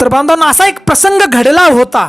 तर बांधवांनो असा एक प्रसंग घडला होता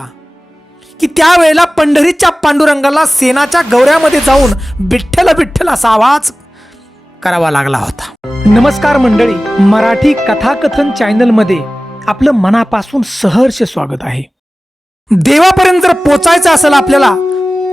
की त्यावेळेला पंढरीच्या पांडुरंगाला सेनाच्या गौऱ्यामध्ये जाऊन बिठ्ठल बिठ्ठल असा आवाज करावा लागला होता. नमस्कार मंडळी मराठी कथाकथन चॅनलमध्ये आपलं मनापासून सहर्ष स्वागत आहे. देवापर्यंत जर पोचायचं असेल आपल्याला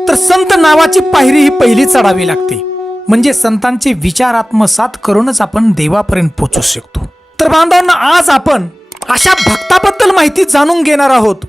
तर संत नावाची पायरी ही पहिली चढावी लागते. म्हणजे संतांचे विचार आत्मसात करूनच आपण देवापर्यंत पोचू शकतो. तर बांधवांना आज आपण अशा भक्ताबद्दल माहिती जाणून घेणार आहोत.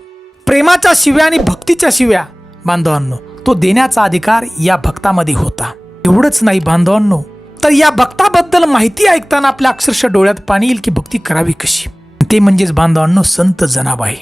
प्रेमाच्या शिव्या आणि भक्तीच्या शिव्या. बांधवांनो तो देण्याचा अधिकार या भक्तामध्ये होता. एवढंच नाही बांधवांनो तर या भक्ताबद्दल माहिती ऐकताना आपल्या अक्षरशः डोळ्यात पाणी येईल की भक्ती करावी कशी? ते म्हणजेच बांधवांनो संत जनाबाई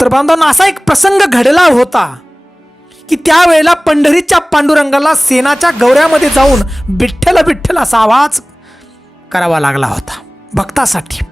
तर बांधवांना असा एक प्रसंग घडला होता की त्यावेळेला पंढरीच्या पांडुरंगाला सेनाच्या गौऱ्यामध्ये जाऊन विठ्ठल विठ्ठल असा आवाज करावा लागला होता. भक्तासाठी.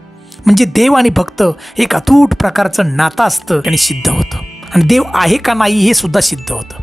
म्हणजे देव आणि भक्त एक अतूट प्रकारचं नातं असतं आणि सिद्ध होतं. आणि देव आहे का नाही हे सुद्धा सिद्ध होतं.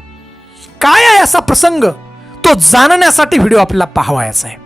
काय आहे असा प्रसंग? तो जाणण्यासाठी व्हिडिओ आपल्याला पाहावायचा आहे.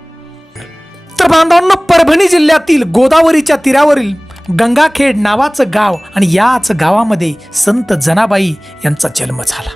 तर बांधवांना परभणी जिल्ह्यातील गोदावरीच्या तीरावरील गंगाखेड नावाचं गाव आणि याच गावामध्ये संत जनाबाई यांचा जन्म झाला.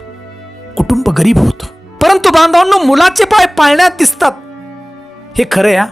कुटुंब गरीब होतं. परंतु बांधवांना मुलाचे पाय पाळण्यात दिसतात. हे खरं या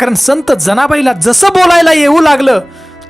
कारण संत जनाबाईला जसं बोलायला येऊ लागलं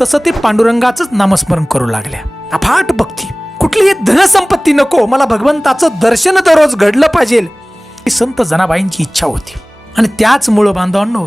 तसं ते पांडुरंगाचंच नामस्मरण करू लागल्या. अफाट भक्ती. कुठलीही धनसंपत्ती नको. मला भगवंताचं दर्शन दररोज घडलं पाहिजे. ही संत जनाबाईंची इच्छा होती. आणि त्याच मूळ बांधवांनो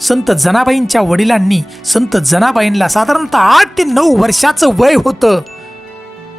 संत जनाबाईंच्या वडिलांनी संत जनाबाईंना साधारणतः आठ ते नऊ वर्षाचं वय होतं.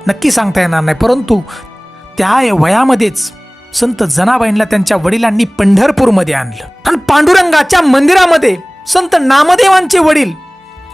नक्की सांगता येणार नाही परंतु त्या वयामध्येच संत जनाबाईंना त्यांच्या वडिलांनी पंढरपूरमध्ये आणलं. आणि पांडुरंगाच्या मंदिरामध्ये संत नामदेवांचे वडील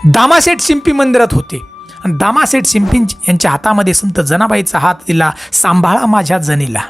दामासेठ शिंपी मंदिरात होते. आणि दामासेठ शिंपी यांच्या हातामध्ये संत जनाबाईचा हात दिला सांभाळा माझ्या जनीला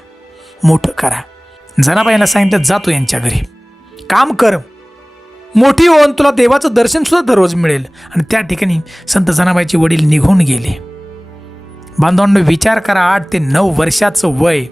मोठं करा. जनाबाईंना सांगितलं जातो यांच्या घरी. काम कर. मोठी होऊन तुला देवाचं दर्शनसुद्धा दररोज मिळेल. आणि त्या ठिकाणी संत जनाबाईचे वडील निघून गेले. बांधवांनो विचार करा आठ ते नऊ वर्षाचं वय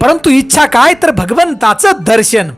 परंतु इच्छा काय तर भगवंताचं दर्शन.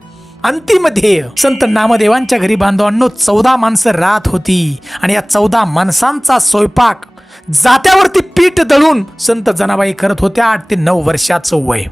अंतिम ध्येय. संत नामदेवांच्या घरी बांधवांनो चौदा माणसं राहत होती आणि या चौदा माणसांचा स्वयंपाक जात्यावरती पीठ दळून संत जनाबाई करत होत्या आठ ते नऊ वर्षाचं वय.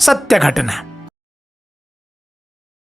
सत्य घटना.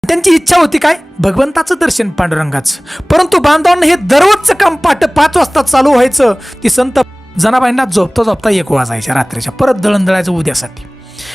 त्यांची इच्छा होती काय? भगवंताचं दर्शन पांडुरंगाचं. परंतु बांधवांना हे दररोजचं काम पाठ पाच वाजता चालू व्हायचं. ती संत जनाबाईंना झोपता झोपता एक वाजायच्या रात्रीच्या. परत दळण दळायचं उद्यासाठी.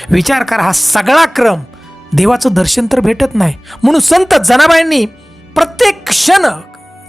विचार करा हा सगळा क्रम देवाचं दर्शन तर भेटत नाही. म्हणून संत जनाबाईंनी प्रत्येक क्षण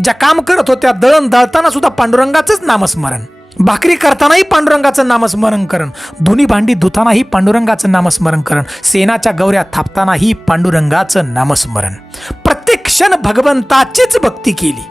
ज्या काम करत होत्या दळण दळताना सुद्धा पांडुरंगाचंच नामस्मरण. भाकरी करतानाही पांडुरंगाचं नामस्मरण करण. धुनी भांडी धुतानाही पांडुरंगाचं नामस्मरण करण. सेनाच्या गौऱ्या थापतानाही पांडुरंगाचं नामस्मरण. प्रत्येक क्षण भगवंताचीच भक्ती केली.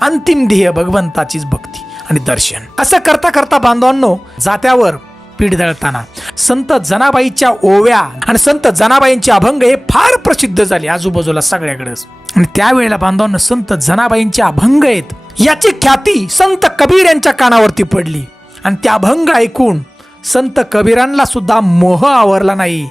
अंतिम ध्येय भगवंताचीच भक्ती आणि दर्शन. असं करता करता बांधवांनो जात्यावर पीठ दळताना. संत जनाबाईच्या ओव्या आणि संत जनाबाईंचे अभंग हे फार प्रसिद्ध झाले आजूबाजूला सगळ्याकडेच आणि त्यावेळेला बांधवांना संत जनाबाईंचे अभंग आहेत याची ख्याती संत कबीर यांच्या कानावरती पडली. आणि त्या अभंग ऐकून संत कबीरांना सुद्धा मोह आवरला नाही.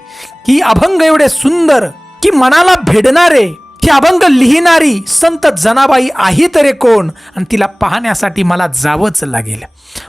की अभंग एवढे सुंदर की मनाला भेडणारे की अभंग लिहिणारी संत जनाबाई आहे तरी कोण? आणि तिला पाहण्यासाठी मला जावंच लागेल.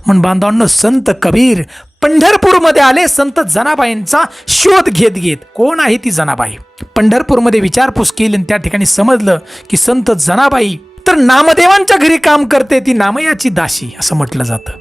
म्हणून बांधवांनो संत कबीर पंढरपूरमध्ये आले संत जनाबाईंचा शोध घेत घेत. कोण आहे ती जनाबाई? पंढरपूरमध्ये विचारपूस केली आणि त्या ठिकाणी समजलं की संत जनाबाई तर नामदेवांच्या घरी काम करते ती नामयाची दाशी असं म्हटलं जातं.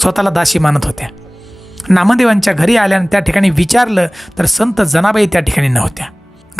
स्वतःला दाशी मानत होत्या. नामदेवांच्या घरी आल्या आणि त्या ठिकाणी विचारलं तर संत जनाबाई त्या ठिकाणी नव्हत्या.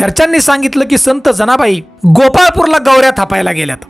घरच्यांनी सांगितलं की संत जनाबाई गोपाळपूरला गौऱ्या थापायला गेल्यात.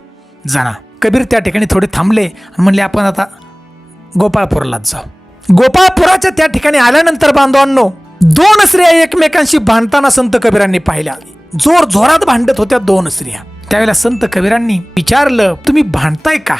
जना कबीर त्या ठिकाणी थोडे थांबले आणि म्हणले आपण आता गोपाळपूरलाच जाऊ. गोपाळपुराच्या त्या ठिकाणी आल्यानंतर बांधवांनो दोन स्त्रिया एकमेकांशी भांडताना संत कबीरांनी पाहिल्या. जोर जोरात भांडत होत्या दोन स्त्रिया. त्यावेळेला संत कबीरांनी विचारलं तुम्ही भांडताय का?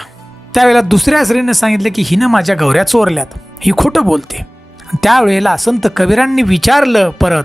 त्यावेळेला दुसऱ्या स्त्रीने सांगितलं की हिनं माझ्या गौऱ्या चोरल्यात. ही खोटं बोलते. त्यावेळेला संत कबीरांनी विचारलं परत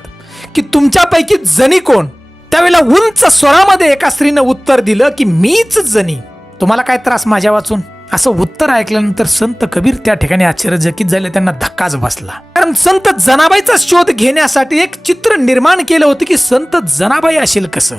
की तुमच्यापैकी जणी कोण? त्यावेळेला उंच स्वरामध्ये एका स्त्रीनं उत्तर दिलं की मीच जणी. तुम्हाला काय त्रास माझ्या वाचून? असं उत्तर ऐकल्यानंतर संत कबीर त्या ठिकाणी आश्चर्यचकित झाले त्यांना धक्काच बसला. कारण संत जनाबाईचा शोध घेण्यासाठी एक चित्र निर्माण केलं होतं की संत जनाबाई असेल कसं?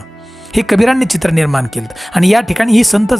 हे कबीरांनी चित्र निर्माण केलं. आणि या ठिकाणी ही संत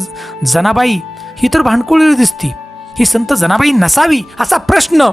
जनाबाई ही तर भांडकुळी दिसती. ही संत जनाबाई नसावी असा प्रश्न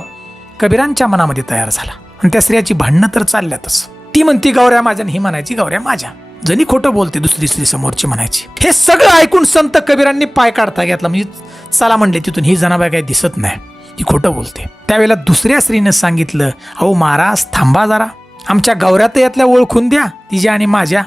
कबीरांच्या मनामध्ये तयार झाला. आणि त्या स्त्रियाची भांडणं तर चालल्यातच. ती म्हणती गौऱ्या माझ्या. ही म्हणायची गौऱ्या माझ्या. जणी खोटं बोलते दुसरी स्त्री समोरची म्हणायची. हे सगळं ऐकून संत कबीरांनी पाय काढता घेतला. म्हणजे चला म्हणले तिथून ही जनाबाई काही दिसत नाही. ही खोटं बोलते. त्यावेळेला दुसऱ्या स्त्रीनं सांगितलं अहो महाराज थांबा जरा. आमच्या गौऱ्यात यातल्या ओळखून द्या. तिच्या आणि माझ्या.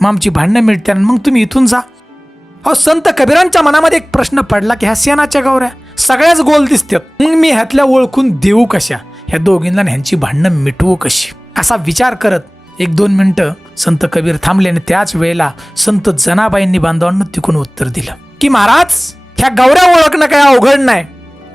मग आमची भांडणं मिळते आणि मग तुम्ही इथून जा. अहो संत कबीरांच्या मनामध्ये एक प्रश्न पडला की ह्या सेनाच्या गौऱ्या सगळ्याच गोल दिसतात मग मी ह्यातल्या ओळखून देऊ कशा? ह्या दोघींना ह्यांची भांडणं मिटवू कशी? असा विचार करत एक दोन मिनटं संत कबीर थांबले आणि त्याच वेळेला संत जनाबाईंनी बांधवांना तिकून उत्तर दिलं की महाराज ह्या गौऱ्या ओळखणं काय अवघड नाही.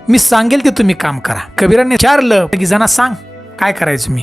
मी सांगेल ते तुम्ही काम करा. कबीरांनी विचारलं की जना सांग काय करायचं मी?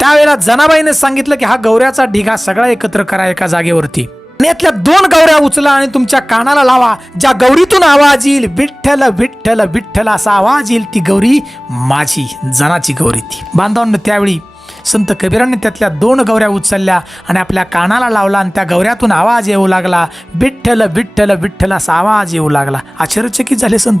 त्यावेळेला जनाबाईने सांगितलं की हा गौऱ्याचा ढिगा सगळा एकत्र करा एका जागेवरती. आणि यातल्या दोन गौऱ्या उचला आणि तुमच्या कानाला लावा. ज्या गौरीतून आवाज येईल विठ्ठल विठ्ठल विठ्ठल असा आवाज येईल ती गौरी माझी जनाची गौरी ती. बांधवांना त्यावेळी संत कबीरांनी त्यातल्या दोन गवऱ्या उचलल्या आणि आपल्या कानाला लावला आणि त्या गवऱ्यातून आवाज येऊ लागला. विठ्ठल विठ्ठल विठ्ठल असा आवाज येऊ लागला. आश्चर्यचकित झाले संत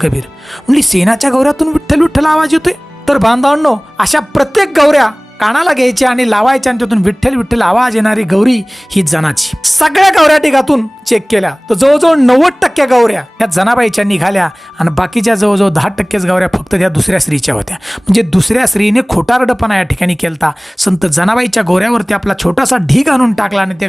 कबीर. म्हणजे सेनाच्या गौऱ्यातून विठ्ठल विठ्ठल आवाज येतोय? तर बांधवांनो अशा प्रत्येक गवऱ्या कानाला घ्यायच्या आणि लावायच्या आणि त्यातून विठ्ठल विठ्ठल आवाज येणारी गौरी ही जनाची. सगळ्या गौऱ्या टिकातून चेक केल्या. तर जवळजवळ नव्वद टक्के गौऱ्या ह्या जनाबाईच्या निघाल्या आणि बाकीच्या जवळजवळ दहा टक्केच गौऱ्या फक्त त्या दुसऱ्या स्त्रीच्या होत्या. म्हणजे दुसऱ्या स्त्रीने खोटारडपणा या ठिकाणी केलता. संत जनाबाईच्या गौऱ्यावरती आपला छोटासा ढीग आणून टाकला आणि त्या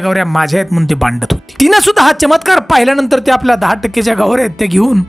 गौऱ्या माझ्या आहेत म्हणून ते बांधत होती. तिनं सुद्धा हा चमत्कार पाहिल्यानंतर ते आपल्या दहा टक्केच्या गौऱ्या आहेत त्या घेऊन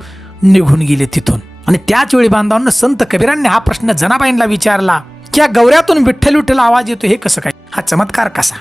निघून गेले तिथून. आणि त्याच वेळी बांधवांना संत कबीरांनी हा प्रश्न जनाबाईंना विचारला. या गौऱ्यातून विठ्ठल विठ्ठल आवाज येतो हे कसं काय? हा चमत्कार कसा?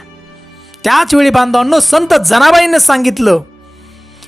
त्याच वेळी बांधवांनो संत जनाबाईंनी सांगितलं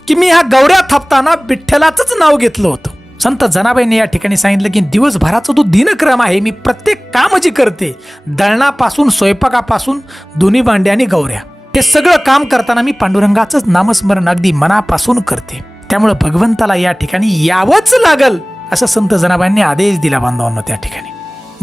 की मी ह्या गौऱ्या थापताना विठ्ठलाचंच नाव घेतलं होतं. संत जनाबाईंनी या ठिकाणी सांगितलं की दिवसभराचा तो दिनक्रम आहे मी प्रत्येक काम जी करते. दळणापासून स्वयंपाकापासून दोन्ही भांडे आणि गौऱ्या. हे सगळं काम करताना मी पांडुरंगाचंच नामस्मरण अगदी मनापासून करते. त्यामुळे भगवंताला या ठिकाणी यावंच लागल असं संत जनाबाईंनी आदेश दिला बांधवांना त्या ठिकाणी.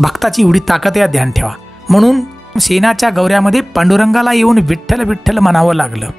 भक्ताची एवढी ताकद या ध्यान ठेवा. म्हणून सेनाच्या गौऱ्यामध्ये पांडुरंगाला येऊन विठ्ठल विठ्ठल म्हणावं लागलं.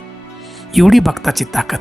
एवढी भक्ताची ताकद.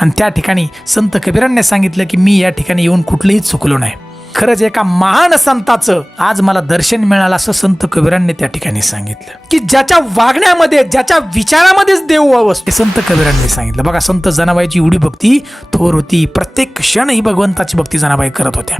आणि त्या ठिकाणी संत कबीरांनी सांगितलं की मी या ठिकाणी येऊन कुठलंही चुकलो नाही. खरंच एका महान संताचं आज मला दर्शन मिळालं असं संत कबीरांनी त्या ठिकाणी सांगितलं. की ज्याच्या वागण्यामध्ये ज्याच्या विचारामध्येच देव अवस्थे संत कबीरांनी सांगितलं. बघा संत जनाबाईची एवढी भक्ती थोर होती. प्रत्येक क्षण ही भगवंताची भक्ती जनाबाई करत होत्या.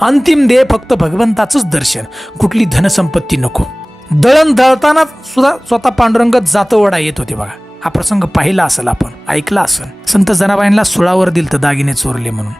अंतिम देह फक्त भगवंताचंच दर्शन. कुठली धनसंपत्ती नको. दळण दळताना सुद्धा स्वतः पांडुरंग जातोवडा येत होते बघा. हा प्रसंग पाहिला असेल आपण ऐकला असेल. संत जनाबाईंना सुळावर दिल तर दागिने चोरले म्हणून.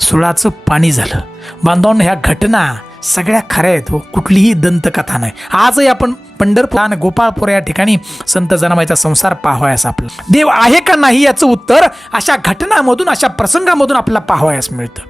सुळाचं पाणी झालं. बांधवांना ह्या घटना सगळ्या खऱ्या आहेत हो. कुठलीही दंतकथा नाही. आजही आपण पंढरपूर आणि गोपाळपूर या ठिकाणी संत जनाबाईचा संसार पाहावयास आपला. देव आहे का नाही याचं उत्तर अशा घटनामधून अशा प्रसंगामधून आपल्याला पाहावयास मिळतं.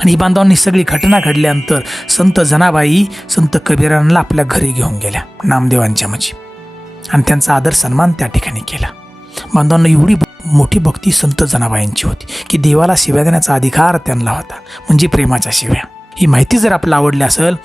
आणि ही बांधवांनी सगळी घटना घडल्यानंतर संत जनाबाई संत कबीरांना आपल्या घरी घेऊन गेल्या नामदेवांच्या म्हणजे आणि त्यांचा आदर सन्मान त्या ठिकाणी केला. बांधवांना एवढी मोठी भक्ती संत जनाबाईंची होती की देवाला शिव्या देण्याचा अधिकार त्यांना होता म्हणजे प्रेमाच्या शिव्या ही माहिती जर आपल्याला आवडली असेल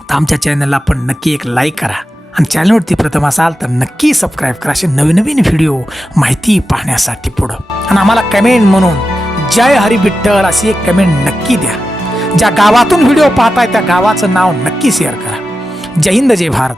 तर आमच्या चॅनलला आपण नक्की एक लाईक करा. आणि चॅनलवरती प्रथम असाल तर नक्की सबस्क्राईब करा असे नवीन नवीन व्हिडिओ माहिती पाहण्यासाठी पुढं. आणि आम्हाला कमेंट म्हणून जय हरी विठ्ठल अशी एक कमेंट नक्की द्या. ज्या गावातून व्हिडिओ पाहताय त्या गावाचं नाव नक्की शेअर करा. जय हिंद जय भारत.